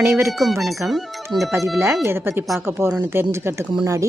அனைவருக்கும் வணக்கம். இந்த பதிவில் எதை பற்றி பார்க்க போகிறோன்னு தெரிஞ்சுக்கிறதுக்கு முன்னாடி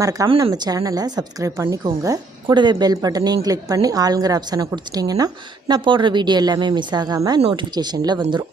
மறக்காமல் நம்ம சேனலை சப்ஸ்கிரைப் பண்ணிக்கோங்க. கூடவே பெல் பட்டனையும் கிளிக் பண்ணி ஆளுங்கிற ஆப்ஷனை கொடுத்துட்டிங்கன்னா நான் போடுற வீடியோ எல்லாமே மிஸ் ஆகாமல் நோட்டிஃபிகேஷனில் வந்துடும்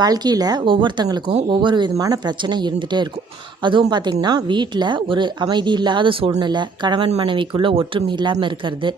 வாழ்க்கையில் ஒவ்வொருத்தங்களுக்கும் ஒவ்வொரு விதமான பிரச்சனை இருந்துகிட்டே இருக்கும். அதுவும் பார்த்திங்கன்னா வீட்டில் ஒரு அமைதி இல்லாத சூழ்நிலை கணவன் மனைவிக்குள்ளே ஒற்றுமை இல்லாமல் இருக்கிறது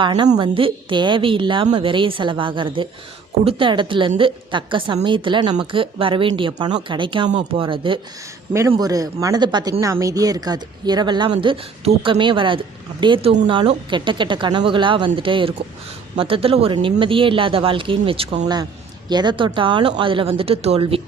பணம் வந்து தேவையில்லாமல் விரைய செலவாகிறது கொடுத்த இடத்துலேருந்து தக்க சமயத்தில் நமக்கு வர வேண்டிய பணம் கிடைக்காம போகிறது மேலும் ஒரு மனது பார்த்திங்கன்னா அமைதியே இருக்காது. இரவெல்லாம் வந்து தூக்கமே வராது. அப்படியே தூங்கினாலும் கெட்ட கெட்ட கனவுகளாக வந்துட்டே இருக்கும். மொத்தத்தில் ஒரு நிம்மதியே இல்லாத வாழ்க்கைன்னு வச்சுக்கோங்களேன். எதை தொட்டாலும் அதில் வந்துட்டு தோல்வி.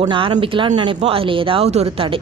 ஒன்று ஆரம்பிக்கலான்னு நினைப்போம். அதில் ஏதாவது ஒரு தடை.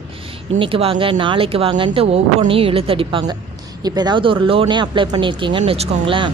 இன்றைக்கி வாங்க நாளைக்கு வாங்கன்ட்டு ஒவ்வொன்றையும் இழுத்தடிப்பாங்க. இப்போ ஏதாவது ஒரு லோனே அப்ளை பண்ணியிருக்கீங்கன்னு வச்சுக்கோங்களேன்.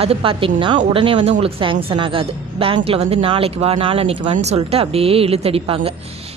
அது பார்த்திங்கன்னா உடனே வந்து உங்களுக்கு சேங்ஷன் ஆகாது. பேங்க்கில் வந்து நாளைக்கு வா நாளன்னைக்கு வான்னு சொல்லிட்டு அப்படியே இழுத்தடிப்பாங்க.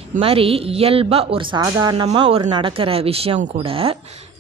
இது மாதிரி இயல்பாக ஒரு சாதாரணமாக ஒரு நடக்கிற விஷயம் கூட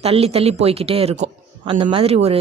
தள்ளி தள்ளி போய்கிட்டே இருக்கும். அந்த மாதிரி ஒரு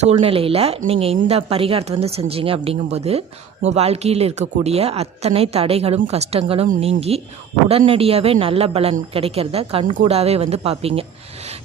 சூழ்நிலையில் நீங்கள் இந்த பரிகாரத்தை வந்து செஞ்சீங்க அப்படிங்கும்போது உங்கள் வாழ்க்கையில் இருக்கக்கூடிய அத்தனை தடைகளும் கஷ்டங்களும் நீங்கி உடனடியாகவே நல்ல பலன் கிடைக்கிறத கண்கூடாகவே வந்து பார்ப்பீங்க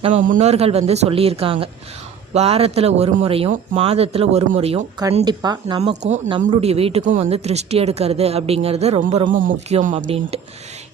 நம்ம முன்னோர்கள் வந்து சொல்லியிருக்காங்க. வாரத்தில் ஒரு முறையும் மாதத்தில் ஒரு முறையும் கண்டிப்பாக நமக்கும் நம்மளுடைய வீட்டுக்கும் வந்து திருஷ்டி எடுக்கிறது அப்படிங்கிறது ரொம்ப ரொம்ப முக்கியம் அப்படின்ட்டு.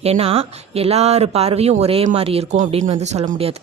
ஏன்னா எல்லார் பார்வையும் ஒரே மாதிரி இருக்கும் அப்படின்னு வந்து சொல்ல முடியாது.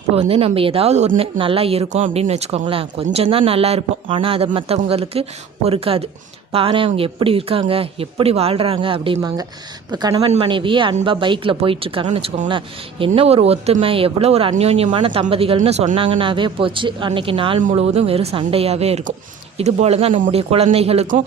இப்போ வந்து நம்ம ஏதாவது ஒன்று நல்லா இருக்கோம் அப்படின்னு வச்சுக்கோங்களேன் கொஞ்சம் தான் நல்லா இருப்போம். ஆனால் அதை மற்றவங்களுக்கு பொறுக்காது. பாரு அவங்க எப்படி இருக்காங்க எப்படி வாழ்கிறாங்க அப்படிம்பாங்க. இப்போ கணவன் மனைவி அன்பாக பைக்கில் போயிட்டுருக்காங்கன்னு வச்சுக்கோங்களேன் என்ன ஒரு ஒத்துமை எவ்வளோ ஒரு அந்யோன்யமான தம்பதிகள்னு சொன்னாங்கன்னாவே போச்சு. அன்றைக்கி நாள் முழுவதும் வெறும் சண்டையாகவே இருக்கும். இது போல தான் நம்முடைய குழந்தைகளுக்கும்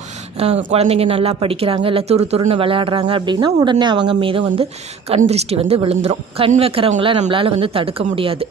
குழந்தைங்க நல்லா படிக்கிறாங்க இல்லை துரு துருன்னு விளையாடுறாங்க அப்படின்னா உடனே அவங்க மீது வந்து கண் திருஷ்டி வந்து விழுந்துடும் கண் வைக்கிறவங்கள நம்மளால் வந்து தடுக்க முடியாது.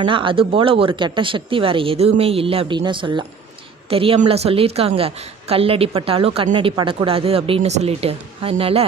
ஆனால் அதுபோல் ஒரு கெட்ட சக்தி வேறு எதுவுமே இல்லை அப்படின்னு சொல்லலாம். தெரியாமல சொல்லியிருக்காங்க. கல்லடிப்பட்டாலும் கண்ணடி படக்கூடாது அப்படின்னு சொல்லிட்டு. அதனால்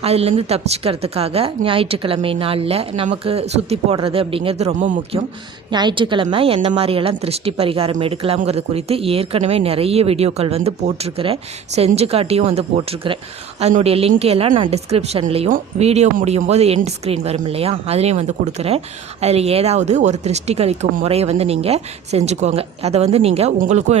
அதுலேருந்து தப்பிச்சுக்கிறதுக்காக ஞாயிற்றுக்கிழமை நாளில் நமக்கு சுற்றி போடுறது அப்படிங்கிறது ரொம்ப முக்கியம். ஞாயிற்றுக்கிழமை எந்த மாதிரியெல்லாம் திருஷ்டி பரிகாரம் எடுக்கலாம்ங்கிறது குறித்து ஏற்கனவே நிறைய வீடியோக்கள் வந்து போட்டிருக்கிறேன் செஞ்சு காட்டியும் வந்து போட்டிருக்கிறேன் அதனுடைய லிங்க் எல்லாம் நான் டிஸ்கிரிப்ஷன்லேயும் வீடியோ முடியும் போது எண்ட் ஸ்க்ரீன் வரும் இல்லையா அதுலேயும் வந்து கொடுக்குறேன். அதில் ஏதாவது ஒரு திருஷ்டி கழிக்கும் முறையை வந்து நீங்கள் செஞ்சுக்கோங்க. அதை வந்து நீங்கள் உங்களுக்கும்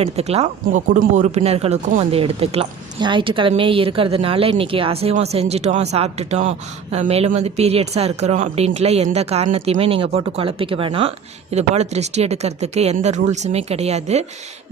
எடுத்துக்கலாம் உங்கள் குடும்ப உறுப்பினர்களுக்கும் வந்து எடுத்துக்கலாம். ஞாயிற்றுக்கிழமையே இருக்கிறதுனால இன்றைக்கி அசைவம் செஞ்சிட்டோம் சாப்பிட்டுட்டோம். மேலும் வந்து பீரியட்ஸாக இருக்கிறோம் அப்படின்ட்டுல எந்த காரணத்தையுமே நீங்கள் போட்டு குழப்பிக்க வேணாம். இது போல் திருஷ்டி எடுக்கிறதுக்கு எந்த ரூல்ஸுமே கிடையாது.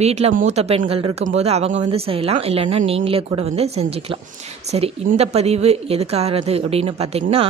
வீட்டில் மூத்த பெண்கள் இருக்கும்போது அவங்க வந்து செய்யலாம். இல்லைன்னா நீங்களே கூட வந்து செஞ்சுக்கலாம். சரி இந்த பதிவு எதுக்காகிறது அப்படின்னு பார்த்திங்கன்னா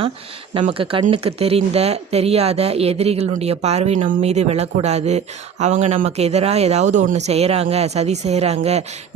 நமக்கு கண்ணுக்கு தெரிந்த தெரியாத எதிரிகளுடைய பார்வை நம் மீது விழக்கூடாது. அவங்க நமக்கு எதிராக ஏதாவது ஒன்று செய்கிறாங்க சதி செய்கிறாங்க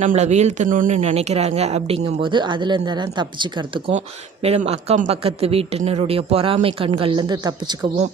நம்மளை வீழ்த்தணும்னு நினைக்கிறாங்க அப்படிங்கும்போது அதுலேருந்தெல்லாம் தப்பிச்சுக்கிறதுக்கும் மேலும் அக்கம் பக்கத்து வீட்டினருடைய பொறாமை கண்கள்லேருந்து தப்பிச்சுக்கவும்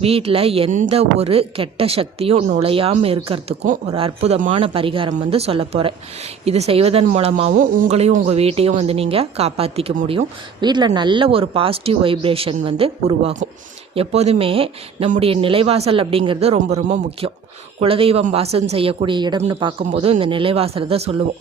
வீட்டில் எந்த ஒரு கெட்ட சக்தியும் நுழையாமல் இருக்கிறதுக்கும் ஒரு அற்புதமான பரிகாரம் வந்து சொல்ல போகிறேன் இது செய்வதன் மூலமாகவும் உங்களையும் உங்கள் வீட்டையும் வந்து நீங்கள் காப்பாற்றிக்க முடியும். வீட்டில் நல்ல ஒரு பாசிட்டிவ் வைப்ரேஷன் வந்து உருவாகும். எப்போதுமே நம்முடைய நிலைவாசல் அப்படிங்கிறது ரொம்ப ரொம்ப முக்கியம். குலதெய்வம் வாசம் செய்யக்கூடிய இடம்னு பார்க்கும்போதும் இந்த நிலைவாசலை தான் சொல்லுவோம்.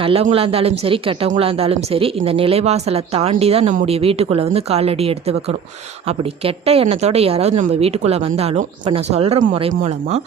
நல்லவங்களாக இருந்தாலும் சரி கெட்டவங்களாக இருந்தாலும் சரி இந்த நிலைவாசலை தாண்டி தான் நம்முடைய வீட்டுக்குள்ளே வந்து காலடி எடுத்து வைக்கணும். அப்படி கெட்ட எண்ணத்தோடு யாராவது நம்ம வீட்டுக்குள்ளே வந்தாலும் இப்போ நான் சொல்கிற முறை மூலமாக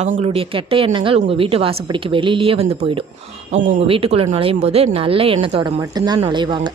அவங்களுடைய கெட்ட எண்ணங்கள் உங்கள் வீட்டு வாசப்படிக்கு வெளியிலேயே வந்து போயிடும். அவங்க உங்கள் வீட்டுக்குள்ளே நுழையும் போது நல்ல எண்ணத்தோடு மட்டும்தான் நுழைவாங்க.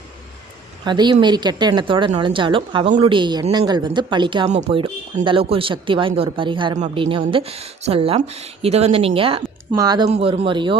அதையும் மாரி கெட்ட எண்ணத்தோடு நுழைஞ்சாலும் அவங்களுடைய எண்ணங்கள் வந்து பழிக்காமல் போயிடும். அந்தளவுக்கு ஒரு சக்தி வாய்ந்த ஒரு பரிகாரம் அப்படின்னே வந்து சொல்லலாம். இதை வந்து நீங்கள் மாதம் ஒரு முறையோ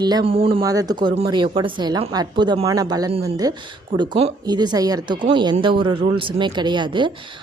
இல்லை மூணு மாதத்துக்கு ஒரு முறையோ கூட செய்யலாம். அற்புதமான பலன் வந்து கொடுக்கும். இது செய்யறதுக்கும் எந்த ஒரு ரூல்ஸுமே கிடையாது.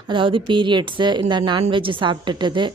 அதாவது பீரியட்ஸு இந்த நான்வெஜ் சாப்பிட்டுட்டது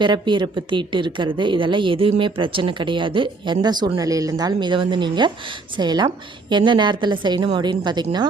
பிறப்பு இறப்பு தீட்டு இருக்கிறது இதெல்லாம் எதுவுமே பிரச்சனை கிடையாது. எந்த சூழ்நிலையில் இருந்தாலும் இதை வந்து நீங்கள் செய்யலாம். எந்த நேரத்தில் செய்யணும் அப்படின்னு பார்த்திங்கன்னா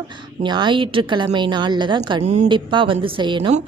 ஞாயிற்றுக்கிழமை நாளில் தான் கண்டிப்பாக வந்து செய்யணும்.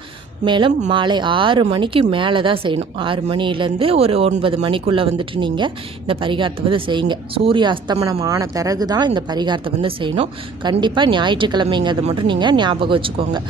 மேலும் மாலை ஆறு மணிக்கு மேலே தான் செய்யணும். ஆறு மணிலேருந்து ஒரு ஒன்பது மணிக்குள்ளே வந்துட்டு நீங்கள் இந்த பரிகாரத்தை வந்து செய்யுங்க. சூரிய அஸ்தமனம் ஆன பிறகு தான் இந்த பரிகாரத்தை வந்து செய்யணும். கண்டிப்பாக ஞாயிற்றுக்கிழமைங்கிறத மட்டும் நீங்கள் ஞாபகம் வச்சுக்கோங்க.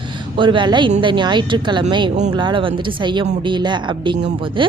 ஒருவேளை இந்த ஞாயிற்றுக்கிழமை உங்களால் வந்துட்டு செய்ய முடியல அப்படிங்கும்போது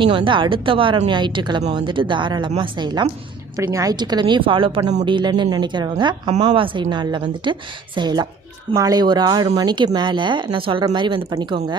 நீங்கள் வந்து அடுத்த வாரம் ஞாயிற்றுக்கிழமை வந்துட்டு தாராளமாக செய்யலாம். இப்படி ஞாயிற்றுக்கிழமையே ஃபாலோ பண்ண முடியலன்னு நினைக்கிறவங்க அமாவாசை நாளில் வந்துட்டு செய்யலாம். மாலை ஒரு ஆறு மணிக்கு மேலே நான் சொல்கிற மாதிரி வந்து பண்ணிக்கோங்க.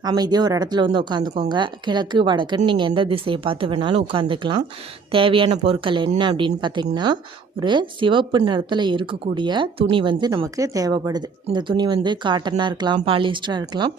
அமைதியாக ஒரு இடத்துல வந்து உட்காந்துக்கோங்க கிழக்கு வடக்குன்னு நீங்கள் எந்த திசையை பார்த்து வேணாலும் உட்காந்துக்கலாம் தேவையான பொருட்கள் என்ன அப்படின்னு பார்த்தீங்கன்னா ஒரு சிவப்பு நிறத்தில் இருக்கக்கூடிய துணி வந்து நமக்கு தேவைப்படுது. இந்த துணி வந்து காட்டனாக இருக்கலாம் பாலிஸ்டராக இருக்கலாம்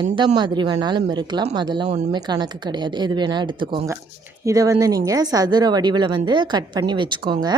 எந்த மாதிரி வேணாலும் இருக்கலாம். அதெல்லாம் ஒன்றுமே கணக்கு கிடையாது. எது வேணால் எடுத்துக்கோங்க. இதை வந்து நீங்கள் சதுர வடிவில் வந்து கட் பண்ணி வச்சுக்கோங்க.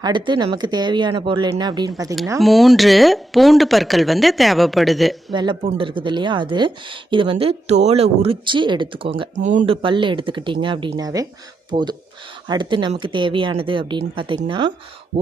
அடுத்து நமக்கு தேவையான பொருள் என்ன அப்படின்னு பார்த்தீங்கன்னா மூன்று பூண்டு பற்கள் வந்து தேவைப்படுது. வெள்ளை பூண்டு இருக்குது இல்லையா அது. இது வந்து தோலை உரித்து எடுத்துக்கோங்க. மூன்று பல் எடுத்துக்கிட்டிங்க அப்படின்னாவே போதும். அடுத்து நமக்கு தேவையானது அப்படின்னு பார்த்திங்கன்னா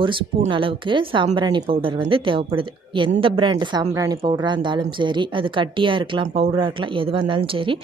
ஒரு ஸ்பூன் அளவுக்கு சாம்பிராணி பவுடர் வந்து தேவைப்படுது. எந்த பிராண்டு சாம்பிராணி பவுடராக இருந்தாலும் சரி அது கட்டியாக இருக்கலாம் பவுடராக இருக்கலாம் எதுவாக இருந்தாலும் சரி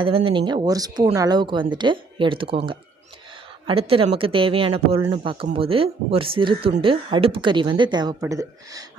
அது வந்து நீங்கள் ஒரு ஸ்பூன் அளவுக்கு வந்துட்டு எடுத்துக்கோங்க. அடுத்து நமக்கு தேவையான பொருள்னு பார்க்கும்போது ஒரு சிறு துண்டு அடுப்பு கறி வந்து தேவைப்படுது.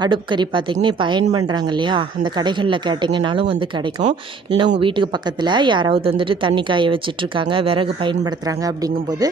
அடுப்பு கறி பார்த்திங்கன்னா இப்போ அயன் பண்ணுறாங்க இல்லையா? அந்த கடைகளில் கேட்டிங்கனாலும் வந்து கிடைக்கும். இல்லைன்னா உங்கள் வீட்டுக்கு பக்கத்தில் யாராவது வந்துட்டு தண்ணி காய வச்சிட்ருக்காங்க விறகு பயன்படுத்துகிறாங்க அப்படிங்கும்போது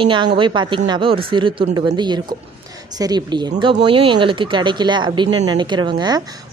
நீங்கள் அங்கே போய் பார்த்திங்கனாவே ஒரு சிறு துண்டு வந்து இருக்கும். சரி இப்படி எங்கே போயும் எங்களுக்கு கிடைக்கல அப்படின்னு நினைக்கிறவங்க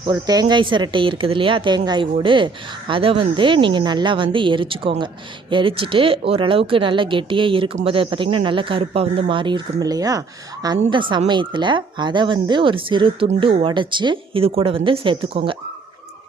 ஒரு தேங்காய் சிரட்டை இருக்குது இல்லையா தேங்காய் ஓடு அதை வந்து நீங்கள் நல்லா வந்து எரிச்சுக்கோங்க. எரிச்சிட்டு ஓரளவுக்கு நல்லா கெட்டியாக இருக்கும்போது பார்த்திங்கன்னா நல்லா கருப்பாக வந்து மாறி இருக்கும் இல்லையா அந்த சமயத்தில் அதை வந்து ஒரு சிறு துண்டு உடச்சி இது கூட வந்து சேர்த்துக்கோங்க.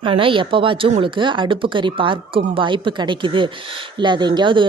ஆனால் எப்போவாச்சும் உங்களுக்கு அடுப்பு கறி பார்க்கும் வாய்ப்பு கிடைக்குது. இல்லை அது எங்கேயாவது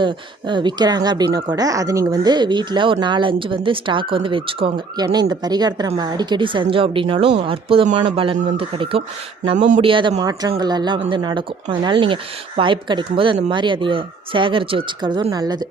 விற்கிறாங்க அப்படின்னா கூட அதை நீங்கள் வந்து வீட்டில் ஒரு நாலஞ்சு வந்து ஸ்டாக் வந்து வச்சுக்கோங்க. ஏன்னா இந்த பரிகாரத்தை நம்ம அடிக்கடி செஞ்சோம் அப்படின்னாலும் அற்புதமான பலன் வந்து கிடைக்கும். நம்ப முடியாத மாற்றங்கள் எல்லாம் வந்து நடக்கும். அதனால் நீங்கள் வாய்ப்பு கிடைக்கும்போது அந்த மாதிரி அதை சேகரித்து வச்சுக்கிறதும் நல்லது.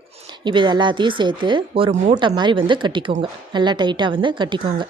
இப்போ இது எல்லாத்தையும் சேர்த்து ஒரு மூட்டை மாதிரி வந்து கட்டிக்கோங்க. நல்லா டைட்டாக வந்து கட்டிக்கோங்க.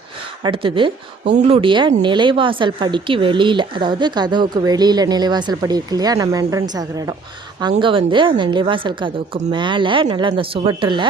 அடுத்தது உங்களுடைய நிலைவாசல் படிக்கு வெளியில் அதாவது கதவுக்கு வெளியில் நிலைவாசல் படி இருக்கு இல்லையா? நம்ம என்ட்ரன்ஸ் ஆகிற இடம். அங்கே வந்து அந்த நிலைவாசல் கதவுக்கு மேலே நல்லா அந்த சுவற்றில்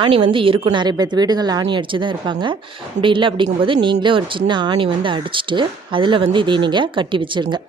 ஆணி வந்து இருக்கும். நிறைய பேர் வீடுகள் ஆணி அடித்து தான் இருப்பாங்க. அப்படி இல்லை அப்படிங்கும்போது நீங்களே ஒரு சின்ன ஆணி வந்து அடிச்சுட்டு அதில் வந்து இதை நீங்கள் கட்டி வச்சுருங்க.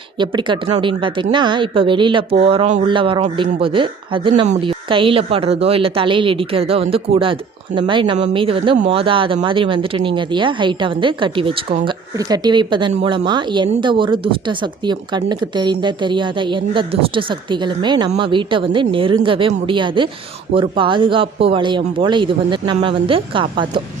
எப்படி கட்டணும் அப்படின்னு பார்த்தீங்கன்னா இப்போ வெளியில் போகிறோம் உள்ளே வரோம் அப்படிங்கும்போது அது நம்முடைய கையில் படுறதோ இல்லை தலையில் இடிக்கிறதோ வந்து கூடாது. அந்த மாதிரி நம்ம மீது வந்து மோதாத மாதிரி வந்துட்டு நீங்கள் அதைய ஹைட்டாக வந்து கட்டி வச்சுக்கோங்க. இப்படி கட்டி வைப்பதன் மூலமாக எந்த ஒரு துஷ்ட சக்தியும் கண்ணுக்கு தெரிந்த தெரியாத எந்த துஷ்ட சக்திகளுமே நம்ம வீட்டை வந்து நெருங்கவே முடியாது. ஒரு பாதுகாப்பு வளையம் போல் இது வந்து நம்ம வந்து காப்பாற்றும்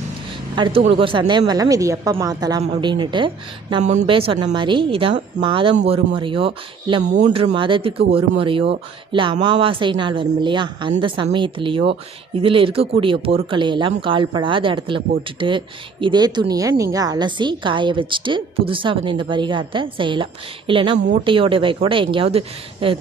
அடுத்து உங்களுக்கு ஒரு சந்தேகம் வரலாம் இது எப்போ மாற்றலாம் அப்படின்ட்டு நான் முன்பே சொன்ன மாதிரி இதை மாதம் ஒரு முறையோ இல்லை மூன்று மாதத்துக்கு ஒரு முறையோ இல்லை அமாவாசை நாள் வரும் இல்லையா அந்த சமயத்துலேயோ இதில் இருக்கக்கூடிய பொருட்களை எல்லாம் கால்படாத இடத்துல போட்டுட்டு இதே துணியை நீங்கள் அலசி காய வச்சுட்டு புதுசாக வந்து இந்த பரிகாரத்தை செய்யலாம். இல்லைன்னா மூட்டையோடவை கூட எங்கேயாவது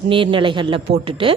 நீர்நிலைகளில் போட்டுட்டு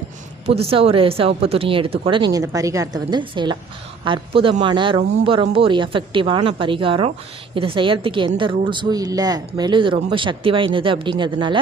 புதுசாக ஒரு சிவப்பு துணியை எடுத்து கூட நீங்கள் இந்த பரிகாரத்தை வந்து செய்யலாம். அற்புதமான ரொம்ப ரொம்ப ஒரு எஃபெக்டிவான பரிகாரம். இதை செய்கிறதுக்கு எந்த ரூல்ஸும் இல்லை. மேலும் இது ரொம்ப சக்தி வாய்ந்தது அப்படிங்கிறதுனால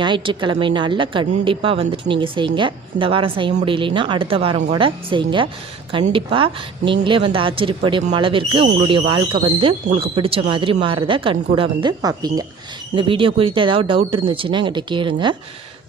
ஞாயிற்றுக்கிழமை நாளில் கண்டிப்பாக வந்துட்டு நீங்கள் செய்யுங்க. இந்த வாரம் செய்ய முடியலைன்னா அடுத்த வாரம் கூட செய்யுங்க. கண்டிப்பாக நீங்களே வந்து ஆச்சரியப்படும் அளவிற்கு உங்களுடைய வாழ்க்கை வந்து உங்களுக்கு பிடிச்ச மாதிரி மாறுறத கண்கூட வந்து பார்ப்பீங்க. இந்த வீடியோ குறித்து ஏதாவது டவுட் இருந்துச்சுன்னா என்கிட்ட கேளுங்கள்